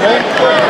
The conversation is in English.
Home.